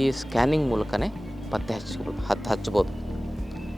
ಈ ಸ್ಕ್ಯಾನಿಂಗ್ ಮೂಲಕನೇ ಪತ್ತೆ ಹಚ್ಚಬಹುದು ಹತ್ತು ಹಚ್ಬೋದು.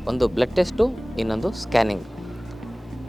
ಒಂದು ಬ್ಲಡ್ ಟೆಸ್ಟು ಇನ್ನೊಂದು ಸ್ಕ್ಯಾನಿಂಗ್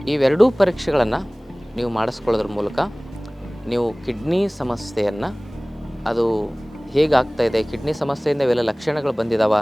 ಇವೆರಡೂ ಪರೀಕ್ಷೆಗಳನ್ನು ನೀವು ಮಾಡಿಸ್ಕೊಳ್ಳೋದ್ರ ಮೂಲಕ ನೀವು ಕಿಡ್ನಿ ಸಮಸ್ಯೆಯನ್ನು, ಅದು ಹೇಗಾಗ್ತಾ ಇದೆ, ಕಿಡ್ನಿ ಸಮಸ್ಯೆಯಿಂದ ಇವೆಲ್ಲ ಲಕ್ಷಣಗಳು ಬಂದಿದ್ದಾವ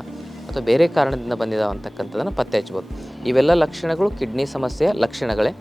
ಅಥವಾ ಬೇರೆ ಕಾರಣದಿಂದ ಬಂದಿದಾವ ಅಂತಕ್ಕಂಥದ್ದನ್ನು ಪತ್ತೆ ಹಚ್ಬೋದು ಇವೆಲ್ಲ ಲಕ್ಷಣಗಳು ಕಿಡ್ನಿ ಸಮಸ್ಯೆಯ ಲಕ್ಷಣಗಳೇ.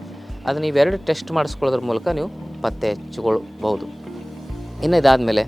ಅದನ್ನು ಇವೆರಡು ಟೆಸ್ಟ್ ಮಾಡಿಸ್ಕೊಳ್ಳೋದ್ರ ಮೂಲಕ ನೀವು ಪತ್ತೆ ಹಚ್ಚಿಕೊಳ್ಬಹುದು ಇನ್ನು ಇದಾದಮೇಲೆ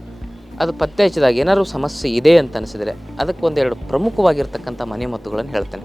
ಅದು ಪತ್ತೆ ಹಚ್ಚಿದಾಗ ಏನಾದರೂ ಸಮಸ್ಯೆ ಇದೆ ಅಂತ ಅನಿಸಿದರೆ ಅದಕ್ಕೆ ಒಂದೆರಡು ಪ್ರಮುಖವಾಗಿರ್ತಕ್ಕಂಥ ಮನೆಮತ್ತುಗಳನ್ನು ಹೇಳ್ತೇನೆ.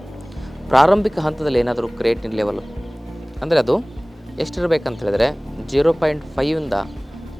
ಪ್ರಾರಂಭಿಕ ಹಂತದಲ್ಲಿ ಏನಾದರೂ ಕ್ರಿಯೇಟಿನ್ ಲೆವೆಲ್ ಅಂದರೆ ಅದು ಎಷ್ಟಿರಬೇಕಂತ ಹೇಳಿದ್ರೆ ಜೀರೋ ಪಾಯಿಂಟ್ ಫೈವಿಂದ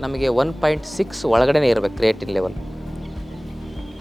ನಮಗೆ ಒನ್ ಪಾಯಿಂಟ್ ಸಿಕ್ಸ್ ಒಳಗಡೆ ಇರಬೇಕು ಕ್ರಿಯೇಟಿನ್ ಲೆವೆಲ್.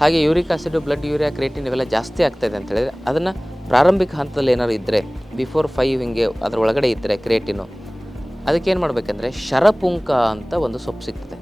ಹಾಗೆ uric acid, blood urea, creatine ಇವೆಲ್ಲ ಜಾಸ್ತಿ ಆಗ್ತಾಯಿದೆ ಅಂತ ಹೇಳಿದ್ರೆ ಅದನ್ನು ಪ್ರಾರಂಭಿಕ ಹಂತದಲ್ಲಿ ಏನಾದ್ರು ಇದ್ದರೆ ಬಿಫೋರ್ ಫೈವ್ ಹಿಂಗೆ ಅದರ ಒಳಗಡೆ ಇದ್ದರೆ ಕ್ರಿಯೇಟಿನು ಅದಕ್ಕೇನು ಮಾಡಬೇಕಂದ್ರೆ ಶರಪುಂಕ ಅಂತ ಒಂದು ಸೊಪ್ಪು ಸಿಗ್ತದೆ.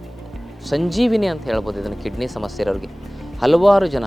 ಸಂಜೀವಿನಿ ಅಂತ ಹೇಳ್ಬೋದು ಇದನ್ನು ಕಿಡ್ನಿ ಸಮಸ್ಯೆ ಇರೋರಿಗೆ. ಹಲವಾರು ಜನ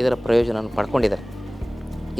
ಇದರ ಪ್ರಯೋಜನವನ್ನು ಪಡ್ಕೊಂಡಿದ್ದಾರೆ.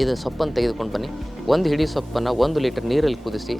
ಇದು ಸೊಪ್ಪನ್ನು ತೆಗೆದುಕೊಂಡು ಬನ್ನಿ. ಒಂದು ಹಿಡಿ ಸೊಪ್ಪನ್ನು ಒಂದು ಲೀಟರ್ ನೀರಲ್ಲಿ ಕುದಿಸಿ,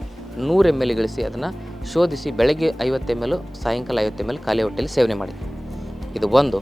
ನೂರು ಎಂ ಎಲ್ ಗಳಿಸಿ ಅದನ್ನು ಶೋಧಿಸಿ ಬೆಳಗ್ಗೆ ಐವತ್ತು ಎಂ ಎಲ್ ಸಾಯಂಕಾಲ ಐವತ್ತು ಎಂ ಎಲ್ ಖಾಲಿ ಹೊಟ್ಟೆಯಲ್ಲಿ ಸೇವನೆ ಮಾಡಿ. ಇದು ಒಂದು.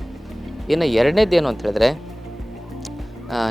ಇನ್ನು ಎರಡನೇದೇನು ಅಂತ ಹೇಳಿದ್ರೆ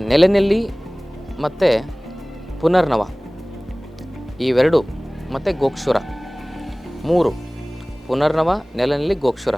ನೆಲೆನೆಲ್ಲಿ ಮತ್ತು ಪುನರ್ನವ. ಇವೆರಡು ಮತ್ತು ಗೋಕ್ಷುರ. ಮೂರು. ಪುನರ್ನವ, ನೆಲನೆಲ್ಲಿ ಗೋಕ್ಷುರ.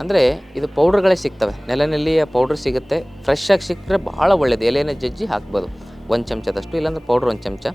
ಅಂದರೆ ಇದು ಪೌಡ್ರ್ಗಳೇ ಸಿಗ್ತವೆ. ನೆಲನೆಲ್ಲಿಯ ಪೌಡ್ರ್ ಸಿಗುತ್ತೆ. ಫ್ರೆಶ್ ಆಗಿ ಸಿಕ್ಕರೆ ಭಾಳ ಒಳ್ಳೆಯದು ಎಲೆನ ಜಜ್ಜಿ ಹಾಕ್ಬೋದು. ಒಂದು ಚಮಚದಷ್ಟು ಇಲ್ಲಾಂದ್ರೆ ಪೌಡ್ರ್ ಒಂದು ಚಮಚ.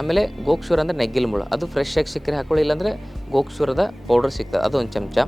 ಆಮೇಲೆ ಗೋಕ್ಷೂರ ಅಂದರೆ ನೆಗ್ಗಿಲ್ ಮುಳ್ಳು. ಅದು ಫ್ರೆಶ್ ಆಗಿ ಸಿಕ್ಕರೆ ಹಾಕೊಳ್ಳಿ ಇಲ್ಲಾಂದರೆ ಗೋಕ್ಷೂರದ ಪೌಡ್ರ್ ಸಿಗ್ತದೆ, ಅದು ಒಂದು ಚಮಚ.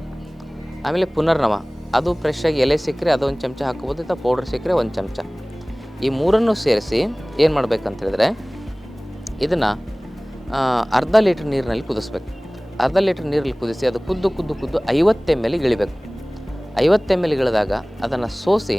ಆಮೇಲೆ ಪುನರ್ನವ ಅದು ಫ್ರೆಶ್ ಆಗಿ ಎಲೆ ಸಿಕ್ಕರೆ ಅದು ಒಂದು ಚಮಚ ಹಾಕ್ಬೋದು ಅಥವಾ ಪೌಡ್ರ್ ಸಿಕ್ಕರೆ ಒಂದು ಚಮಚ. ಈ ಮೂರನ್ನು ಸೇರಿಸಿ ಏನು ಮಾಡಬೇಕಂತ ಹೇಳಿದ್ರೆ, ಇದನ್ನು ಅರ್ಧ ಲೀಟ್ರ್ ನೀರಿನಲ್ಲಿ ಕುದಿಸ್ಬೇಕು. ಅರ್ಧ ಲೀಟ್ರ್ ನೀರಲ್ಲಿ ಕುದಿಸಿ ಅದು ಕುದ್ದು ಕುದ್ದು ಕುದ್ದು ಐವತ್ತು ಎಂ ಎಲ್ ಇಳಿಬೇಕು. ಐವತ್ತು ಎಂ ಎಲ್ ಇಳಿದಾಗ ಅದನ್ನು ಸೋಸಿ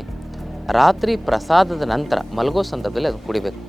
ರಾತ್ರಿ ಪ್ರಸಾದದ ನಂತರ ಮಲಗೋ ಸಂದರ್ಭದಲ್ಲಿ ಅದು ಕುಡಿಬೇಕು.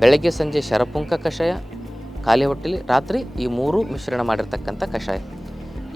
ಬೆಳಗ್ಗೆ ಸಂಜೆ ಶರಪುಂಕ ಕಷಾಯ, ಖಾಲಿ ಹೊಟ್ಟೆಲಿ ರಾತ್ರಿ ಈ ಮೂರು ಮಿಶ್ರಣ ಮಾಡಿರ್ತಕ್ಕಂಥ ಕಷಾಯ.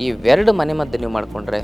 ಇವೆರಡು ಮನೆಮದ್ದು ನೀವು ಮಾಡಿಕೊಂಡ್ರೆ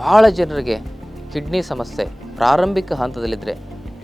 ಭಾಳ ಜನರಿಗೆ ಕಿಡ್ನಿ ಸಮಸ್ಯೆ, ಪ್ರಾರಂಭಿಕ ಹಂತದಲ್ಲಿದ್ದರೆ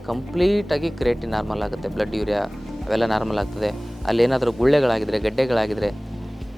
ಕಂಪ್ಲೀಟಾಗಿ ಕ್ರಿಯೇಟಿ ನಾರ್ಮಲ್ ಆಗುತ್ತೆ, ಬ್ಲಡ್ ಯೂರಿಯಾ ಅವೆಲ್ಲ ನಾರ್ಮಲ್ ಆಗ್ತದೆ. ಅಲ್ಲೇನಾದರೂ ಗುಳ್ಳೆಗಳಾಗಿದ್ದರೆ ಗಡ್ಡೆಗಳಾಗಿದ್ದರೆ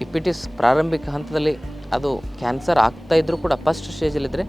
ಇಪಿಟಿಸ್ ಪ್ರಾರಂಭಿಕ ಹಂತದಲ್ಲಿ ಅದು ಕ್ಯಾನ್ಸರ್ ಆಗ್ತಾ ಇದ್ದರೂ ಕೂಡ ಫಸ್ಟ್ ಸ್ಟೇಜಲ್ಲಿದ್ದರೆ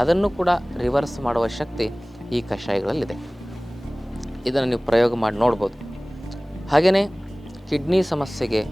ಅದನ್ನು ಕೂಡ ರಿವರ್ಸ್ ಮಾಡುವ ಶಕ್ತಿ ಈ ಕಷಾಯಗಳಲ್ಲಿದೆ. ಇದನ್ನು ನೀವು ಪ್ರಯೋಗ ಮಾಡಿ ನೋಡ್ಬೋದು. ಹಾಗೆಯೇ ಕಿಡ್ನಿ ಸಮಸ್ಯೆಗೆ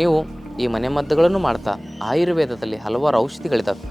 ನೀವು ಈ ಮನೆಮದ್ದುಗಳನ್ನು ಮಾಡ್ತಾ ಆಯುರ್ವೇದದಲ್ಲಿ ಹಲವಾರು ಔಷಧಿಗಳಿದ್ದಾವೆ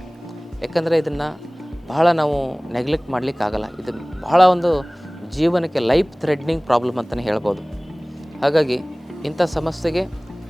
ಯಾಕಂದರೆ ಇದನ್ನು ಬಹಳ ನಾವು ನೆಗ್ಲೆಕ್ಟ್ ಮಾಡಲಿಕ್ಕಾಗಲ್ಲ. ಇದು ಬಹಳ ಒಂದು ಜೀವನಕ್ಕೆ ಲೈಫ್ ಥ್ರೆಡ್ನಿಂಗ್ ಪ್ರಾಬ್ಲಮ್ ಅಂತಲೇ ಹೇಳ್ಬೋದು. ಹಾಗಾಗಿ ಇಂಥ ಸಮಸ್ಯೆಗೆ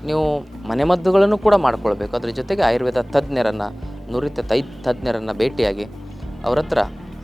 ನೀವು ಮನೆಮದ್ದುಗಳನ್ನು ಕೂಡ ಮಾಡ್ಕೊಳ್ಬೇಕು. ಅದ್ರ ಜೊತೆಗೆ ಆಯುರ್ವೇದ ತಜ್ಞರನ್ನು, ನುರಿತ ತೈ ತಜ್ಞರನ್ನು ಭೇಟಿಯಾಗಿ ಅವ್ರ ಹತ್ರ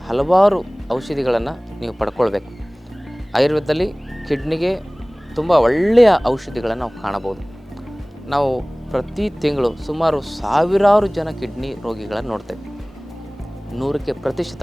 ಹಲವಾರು ಔಷಧಿಗಳನ್ನು ನೀವು ಪಡ್ಕೊಳ್ಬೇಕು. ಆಯುರ್ವೇದದಲ್ಲಿ ಕಿಡ್ನಿಗೆ ತುಂಬ ಒಳ್ಳೆಯ ಔಷಧಿಗಳನ್ನು ನಾವು ಕಾಣಬಹುದು. ನಾವು ಪ್ರತಿ ತಿಂಗಳು ಸುಮಾರು ಸಾವಿರಾರು ಜನ ಕಿಡ್ನಿ ರೋಗಿಗಳನ್ನು ನೋಡ್ತೇವೆ. ನೂರಕ್ಕೆ ಪ್ರತಿಶತ,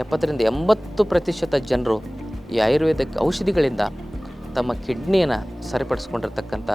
ಎಪ್ಪತ್ತರಿಂದ ಎಂಬತ್ತು ಪ್ರತಿಶತ ಜನರು ಈ ಆಯುರ್ವೇದಕ್ಕೆ ಔಷಧಿಗಳಿಂದ ತಮ್ಮ ಕಿಡ್ನಿಯನ್ನು ಸರಿಪಡಿಸ್ಕೊಂಡಿರ್ತಕ್ಕಂಥ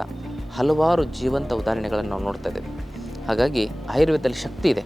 ಹಲವಾರು ಜೀವಂತ ಉದಾಹರಣೆಗಳನ್ನು ನಾವು ನೋಡ್ತಾ ಇದ್ದೇವೆ. ಹಾಗಾಗಿ ಆಯುರ್ವೇದದಲ್ಲಿ ಶಕ್ತಿ ಇದೆ.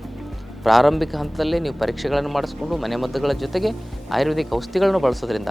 ಪ್ರಾರಂಭಿಕ ಹಂತದಲ್ಲೇ ನೀವು ಪರೀಕ್ಷೆಗಳನ್ನು ಮಾಡಿಸ್ಕೊಂಡು ಮನೆಮದ್ದುಗಳ ಜೊತೆಗೆ ಆಯುರ್ವೇದಿಕ್ ಔಷಧಿಗಳನ್ನು ಬಳಸೋದ್ರಿಂದ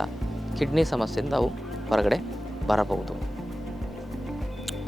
ಕಿಡ್ನಿ ಸಮಸ್ಯೆಯಿಂದ ಅವು ಹೊರಗಡೆ ಬರಬಹುದು.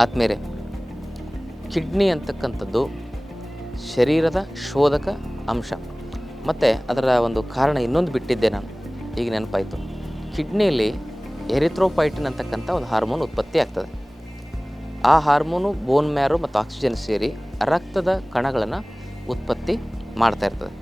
ಆದಮೇಲೆ ಕಿಡ್ನಿ ಅಂತಕ್ಕಂಥದ್ದು ಶರೀರದ ಶೋಧಕ ಅಂಶ. ಮತ್ತು ಅದರ ಒಂದು ಕಾರಣ ಇನ್ನೊಂದು ಬಿಟ್ಟಿದ್ದೆ ನಾನು. ಈಗ ನೆನಪಾಯಿತು. ಕಿಡ್ನಿಯಲ್ಲಿ ಎರಿಥ್ರೋಪೈಟಿನ್ ಅಂತಕ್ಕಂಥ ಒಂದು ಹಾರ್ಮೋನ್ ಉತ್ಪತ್ತಿ ಆಗ್ತದೆ. ಆ ಹಾರ್ಮೋನು ಬೋನ್ ಮ್ಯಾರು ಮತ್ತು ಆಕ್ಸಿಜನ್ ಸೇರಿ ರಕ್ತದ ಕಣಗಳನ್ನು ಉತ್ಪತ್ತಿ ಮಾಡ್ತಾ ಇರ್ತದೆ.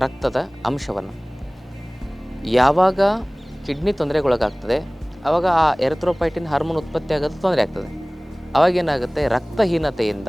ರಕ್ತದ ಅಂಶವನ್ನು. ಯಾವಾಗ ಕಿಡ್ನಿ ತೊಂದರೆಗೊಳಗಾಗ್ತದೆ ಆವಾಗ ಆ ಎರಿಥ್ರೋಪೈಟಿನ್ ಹಾರ್ಮೋನ್ ಉತ್ಪತ್ತಿ ಆಗೋದು ತೊಂದರೆ ಆಗ್ತದೆ. ಅವಾಗ ಏನಾಗುತ್ತೆ? ರಕ್ತಹೀನತೆಯಿಂದ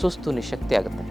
ಸುಸ್ತು ನಿಶಕ್ತಿ ಆಗುತ್ತೆ.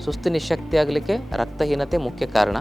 ಸುಸ್ತು ನಿಶಕ್ತಿ ಆಗಲಿಕ್ಕೆ ರಕ್ತಹೀನತೆ ಮುಖ್ಯ ಕಾರಣ.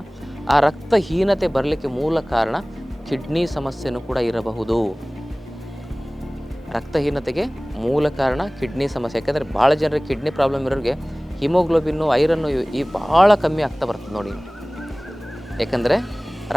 ಆ ರಕ್ತಹೀನತೆ ಬರಲಿಕ್ಕೆ ಮೂಲ ಕಾರಣ ಕಿಡ್ನಿ ಸಮಸ್ಯೆನೂ ಕೂಡ ಇರಬಹುದು. ರಕ್ತಹೀನತೆಗೆ ಮೂಲ ಕಾರಣ ಕಿಡ್ನಿ ಸಮಸ್ಯೆ. ಯಾಕಂದರೆ ಭಾಳ ಜನರಿಗೆ ಕಿಡ್ನಿ ಪ್ರಾಬ್ಲಮ್ ಇರೋರಿಗೆ ಹಿಮೋಗ್ಲೋಬಿನ್ನು, ಐರನ್ನು ಈ ಭಾಳ ಕಮ್ಮಿ ಆಗ್ತಾ ಬರ್ತದೆ ನೋಡಿ. ಯಾಕಂದರೆ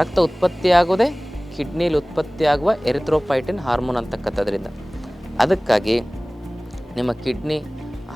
ರಕ್ತ ಉತ್ಪತ್ತಿಯಾಗೋದೇ ಕಿಡ್ನಿಲಿ ಉತ್ಪತ್ತಿಯಾಗುವ ಎರಿಥ್ರೋಪೈಟಿನ್ ಹಾರ್ಮೋನ್ ಅಂತಕ್ಕಂಥದ್ರಿಂದ. ಅದಕ್ಕಾಗಿ ನಿಮ್ಮ ಕಿಡ್ನಿ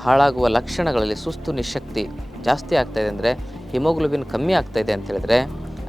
ಹಾಳಾಗುವ ಲಕ್ಷಣಗಳಲ್ಲಿ ಸುಸ್ತು ನಿಶಕ್ತಿ ಜಾಸ್ತಿ ಆಗ್ತಾಯಿದೆ ಅಂದರೆ ಹಿಮೋಗ್ಲೋಬಿನ್ ಕಮ್ಮಿ ಆಗ್ತಾಯಿದೆ ಅಂತ ಹೇಳಿದ್ರೆ,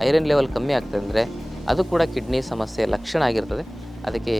ಐರನ್ ಲೆವೆಲ್ ಕಮ್ಮಿ ಆಗ್ತಾಯಿದೆ ಅಂದರೆ ಅದು ಕೂಡ ಕಿಡ್ನಿ ಸಮಸ್ಯೆ ಲಕ್ಷಣ ಆಗಿರ್ತದೆ. ಅದಕ್ಕೆ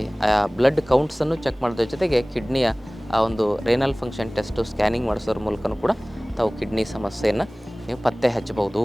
ಬ್ಲಡ್ ಕೌಂಟ್ಸನ್ನು ಚೆಕ್ ಮಾಡೋದ್ರ ಜೊತೆಗೆ ಕಿಡ್ನಿಯ ಆ ಒಂದು ರೇನಲ್ ಫಂಕ್ಷನ್ ಟೆಸ್ಟು ಸ್ಕ್ಯಾನಿಂಗ್ ಮಾಡಿಸೋದ್ರ ಮೂಲಕನೂ ಕೂಡ ತಾವು ಕಿಡ್ನಿ ಸಮಸ್ಯೆಯನ್ನು ನೀವು ಪತ್ತೆ ಹಚ್ಚಬಹುದು.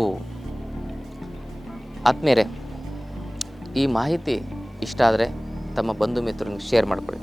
ಆದ್ಮೇಲೆ ಈ ಮಾಹಿತಿ ಇಷ್ಟ ಆದರೆ ತಮ್ಮ ಬಂಧು ಮಿತ್ರರಿಗೆ ಶೇರ್ ಮಾಡಿಕೊಳ್ಳಿ.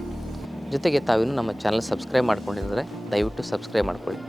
ಜೊತೆಗೆ ತಾವಿನ್ನೂ ನಮ್ಮ ಚಾನಲ್ ಸಬ್ಸ್ಕ್ರೈಬ್ ಮಾಡ್ಕೊಂಡಿದ್ದರೆ ದಯವಿಟ್ಟು ಸಬ್ಸ್ಕ್ರೈಬ್ ಮಾಡಿಕೊಳ್ಳಿ.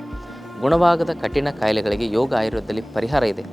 ಗುಣವಾಗದ ಕಠಿಣ ಕಾಯಿಲೆಗಳಿಗೆ ಯೋಗ ಆಯುರ್ವೇದದಲ್ಲಿ ಪರಿಹಾರ ಇದೆ.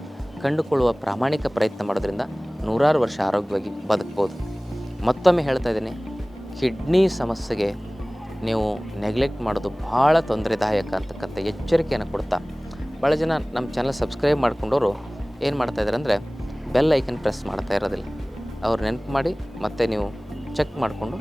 ಕಂಡುಕೊಳ್ಳುವ ಪ್ರಾಮಾಣಿಕ ಪ್ರಯತ್ನ ಮಾಡೋದ್ರಿಂದ ನೂರಾರು ವರ್ಷ ಆರೋಗ್ಯವಾಗಿ ಬದುಕ್ಬೋದು. ಮತ್ತೊಮ್ಮೆ ಹೇಳ್ತಾ ಇದ್ದೀನಿ, ಕಿಡ್ನಿ ಸಮಸ್ಯೆಗೆ ನೀವು ನೆಗ್ಲೆಕ್ಟ್ ಮಾಡೋದು ಭಾಳ ತೊಂದರೆದಾಯಕ ಅಂತಕ್ಕಂಥ ಎಚ್ಚರಿಕೆಯನ್ನು ಕೊಡ್ತಾ ಭಾಳ ಜನ ನಮ್ಮ ಚಾನಲ್ ಸಬ್ಸ್ಕ್ರೈಬ್ ಮಾಡ್ಕೊಂಡವರು ಏನು ಮಾಡ್ತಾಯಿದ್ದಾರೆ ಅಂದರೆ ಬೆಲ್ ಐಕನ್ ಪ್ರೆಸ್ ಮಾಡ್ತಾ ಇರೋದಿಲ್ಲ. ಅವ್ರು ನೆನಪು ಮಾಡಿ, ಮತ್ತೆ ನೀವು ಚೆಕ್ ಮಾಡಿಕೊಂಡು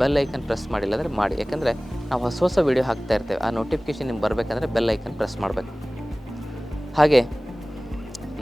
ಬೆಲ್ ಐಕನ್ ಪ್ರೆಸ್ ಮಾಡಿಲ್ಲ ಅಂದರೆ ಮಾಡಿ. ಯಾಕಂದರೆ ನಾವು ಹೊಸ ಹೊಸ ವೀಡಿಯೋ ಹಾಕ್ತಾ ಇರ್ತೇವೆ, ಆ ನೋಟಿಫಿಕೇಷನ್ ನಿಮ್ಗೆ ಬರಬೇಕಂದ್ರೆ ಬೆಲ್ ಐಕನ್ ಪ್ರೆಸ್ ಮಾಡಬೇಕು. ಹಾಗೆ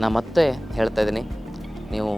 ನಾ ಮತ್ತೆ ಹೇಳ್ತಾ ಇದ್ದೀನಿ, ನೀವು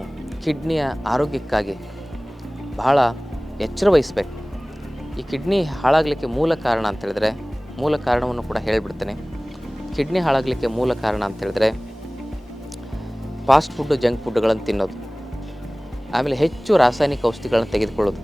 ಕಿಡ್ನಿಯ ಆರೋಗ್ಯಕ್ಕಾಗಿ ಬಹಳ ಎಚ್ಚರ ವಹಿಸ್ಬೇಕು. ಈ ಕಿಡ್ನಿ ಹಾಳಾಗಲಿಕ್ಕೆ ಮೂಲ ಕಾರಣ ಅಂತ ಹೇಳಿದ್ರೆ, ಮೂಲ ಕಾರಣವನ್ನು ಕೂಡ ಹೇಳಿಬಿಡ್ತೇನೆ. ಕಿಡ್ನಿ ಹಾಳಾಗಲಿಕ್ಕೆ ಮೂಲ ಕಾರಣ ಅಂತ ಹೇಳಿದ್ರೆ, ಫಾಸ್ಟ್ ಫುಡ್ಡು ಜಂಕ್ ಫುಡ್ಗಳನ್ನು ತಿನ್ನೋದು. ಆಮೇಲೆ ಹೆಚ್ಚು ರಾಸಾಯನಿಕ ಔಷಧಿಗಳನ್ನು ತೆಗೆದುಕೊಳ್ಳೋದು.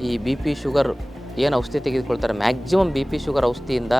ಈ ಬಿ ಪಿ ಶುಗರ್ ಏನು ಔಷಧಿ ತೆಗೆದುಕೊಳ್ತಾರೆ, ಮ್ಯಾಕ್ಸಿಮಮ್ ಬಿ ಪಿ ಶುಗರ್ ಔಷಧಿಯಿಂದ,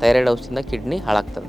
ಥೈರಾಯ್ಡ್ ಔಷಧಿಯಿಂದ ಕಿಡ್ನಿ ಹಾಳಾಗ್ತದೆ.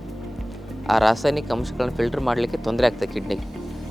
ಆ ರಾಸಾಯನಿಕ ಅಂಶಗಳನ್ನು ಫಿಲ್ಟರ್ ಮಾಡಲಿಕ್ಕೆ ತೊಂದರೆ ಆಗ್ತದೆ ಕಿಡ್ನಿಗೆ.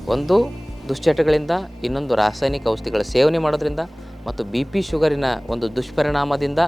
ಒಂದು ದುಶ್ಚಟಗಳಿಂದ, ಇನ್ನೊಂದು ರಾಸಾಯನಿಕ ಔಷಧಿಗಳ ಸೇವನೆ ಮಾಡೋದ್ರಿಂದ ಮತ್ತು ಬಿ ಪಿ ಶುಗರಿನ ಒಂದು ದುಷ್ಪರಿಣಾಮದಿಂದ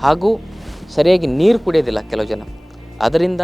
ಹಾಗೂ ಸರಿಯಾಗಿ ನೀರು ಕುಡಿಯೋದಿಲ್ಲ ಕೆಲವು ಜನ. ಅದರಿಂದ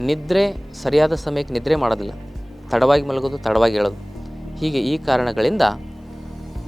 ನಿದ್ರೆ, ಸರಿಯಾದ ಸಮಯಕ್ಕೆ ನಿದ್ರೆ ಮಾಡೋದಿಲ್ಲ. ತಡವಾಗಿ ಮಲಗೋದು, ತಡವಾಗಿ ಹೇಳೋದು ಹೀಗೆ ಈ ಕಾರಣಗಳಿಂದ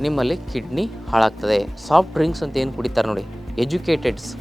ನಿಮ್ಮಲ್ಲಿ ಕಿಡ್ನಿ ಹಾಳಾಗ್ತದೆ. ಸಾಫ್ಟ್ ಡ್ರಿಂಕ್ಸ್ ಅಂತ ಏನು ಕುಡಿತಾರೆ ನೋಡಿ. ಎಜುಕೇಟೆಡ್ಸ್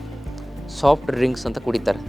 ಸಾಫ್ಟ್ ಡ್ರಿಂಕ್ಸ್ ಅಂತ ಕುಡಿತಾರೆ.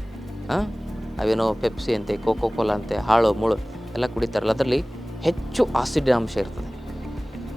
ಹಾಂ? ಅವೇನೋ ಪೆಪ್ಸಿ ಅಂತೆ, ಕೋಕೋ ಕೋಲಾ ಅಂತೆ, ಹಾಳು, ಮುಳು. ಎಲ್ಲ ಕುಡಿತಾರಲ್ಲ, ಅದರಲ್ಲಿ ಹೆಚ್ಚು ಆಸಿಡ್ ಅಂಶ ಇರ್ತದೆ.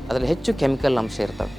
ಅದರಲ್ಲಿ ಹೆಚ್ಚು ಕೆಮಿಕಲ್ ಅಂಶ ಇರ್ತವೆ.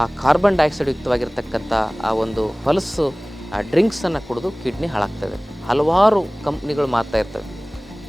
ಆ ಕಾರ್ಬನ್ ಡೈಆಕ್ಸೈಡ್ ಯುಕ್ತವಾಗಿರ್ತಕ್ಕಂಥ ಆ ಒಂದು ಹೊಲಸು ಆ ಡ್ರಿಂಕ್ಸನ್ನು ಕುಡಿದು ಕಿಡ್ನಿ ಹಾಳಾಗ್ತದೆ. ಹಲವಾರು ಕಂಪ್ನಿಗಳು ಮಾರ್ತಾ ಇರ್ತವೆ.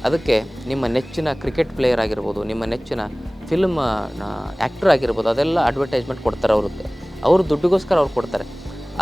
ಅದಕ್ಕೆ ನಿಮ್ಮ ನೆಚ್ಚಿನ ಕ್ರಿಕೆಟ್ ಪ್ಲೇಯರ್ ಆಗಿರ್ಬೋದು, ನಿಮ್ಮ ನೆಚ್ಚಿನ ಫಿಲ್ಮ್ ಆ್ಯಕ್ಟರ್ ಆಗಿರ್ಬೋದು, ಅದೆಲ್ಲ ಅಡ್ವರ್ಟೈಸ್ಮೆಂಟ್ ಕೊಡ್ತಾರೆ ಅವರು. ಅವ್ರ ದುಡ್ಡಿಗೋಸ್ಕರ ಅವ್ರು ಕೊಡ್ತಾರೆ.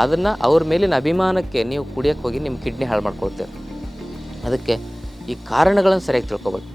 ಅದನ್ನು ಅವ್ರ ಮೇಲಿನ ಅಭಿಮಾನಕ್ಕೆ ನೀವು ಕುಡಿಯೋಕ್ಕೆ ಹೋಗಿ ನಿಮ್ಮ ಕಿಡ್ನಿ ಹಾಳು ಮಾಡ್ಕೊಳ್ತೀರಿ ಅದಕ್ಕೆ ಈ ಕಾರಣಗಳನ್ನು ಸರಿಯಾಗಿ ತಿಳ್ಕೊಬೇಕು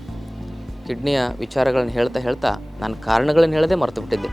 ಕಿಡ್ನಿಯ ವಿಚಾರಗಳನ್ನು ಹೇಳ್ತಾ ಹೇಳ್ತಾ ನಾನು ಕಾರಣಗಳನ್ನು ಹೇಳದೆ ಮರೆತು ಬಿಟ್ಟಿದ್ದೆ.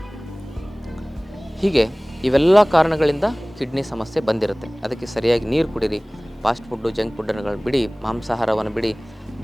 ಹೀಗೆ ಇವೆಲ್ಲ ಕಾರಣಗಳಿಂದ ಕಿಡ್ನಿ ಸಮಸ್ಯೆ ಬಂದಿರುತ್ತೆ. ಅದಕ್ಕೆ ಸರಿಯಾಗಿ ನೀರು ಕುಡಿರಿ, ಫಾಸ್ಟ್ ಫುಡ್ಡು, ಜಂಕ್ ಫುಡ್ಡನ್ನುಗಳನ್ನ ಬಿಡಿ, ಮಾಂಸಾಹಾರವನ್ನು ಬಿಡಿ,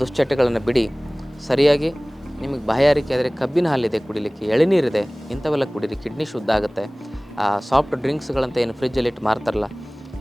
ದುಶ್ಚಟಗಳನ್ನು ಬಿಡಿ. ಸರಿಯಾಗಿ ನಿಮಗೆ ಬಾಯಾರಿಕೆ ಆದರೆ ಕಬ್ಬಿನ ಹಾಲಿದೆ ಕುಡಿಲಿಕ್ಕೆ, ಎಳೆನೀರಿದೆ, ಇಂಥವೆಲ್ಲ ಕುಡಿರಿ, ಕಿಡ್ನಿ ಶುದ್ಧ ಆಗುತ್ತೆ. ಆ ಸಾಫ್ಟ್ ಡ್ರಿಂಕ್ಸ್ಗಳಂತ ಏನು ಫ್ರಿಜ್ಜಲ್ಲಿ ಇಟ್ಟು ಮಾರ್ತಾರಲ್ಲ,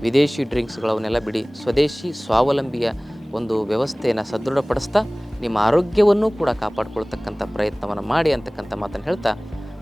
ವಿದೇಶಿ ಡ್ರಿಂಕ್ಸ್ಗಳವನ್ನೆಲ್ಲ ಬಿಡಿ. ಸ್ವದೇಶಿ ಸ್ವಾವಲಂಬಿಯ ಒಂದು ವ್ಯವಸ್ಥೆಯನ್ನು ಸದೃಢಪಡಿಸ್ತಾ ನಿಮ್ಮ ಆರೋಗ್ಯವನ್ನು ಕೂಡ ಕಾಪಾಡಿಕೊಳ್ತಕ್ಕಂಥ ಪ್ರಯತ್ನವನ್ನು ಮಾಡಿ ಅಂತಕ್ಕಂಥ ಮಾತನ್ನು ಹೇಳ್ತಾ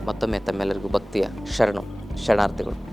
ಮತ್ತೊಮ್ಮೆ ತಮ್ಮೆಲ್ಲರಿಗೂ ಭಕ್ತಿಯ ಶರಣು, ಶರಣಾರ್ಥಿಗಳು.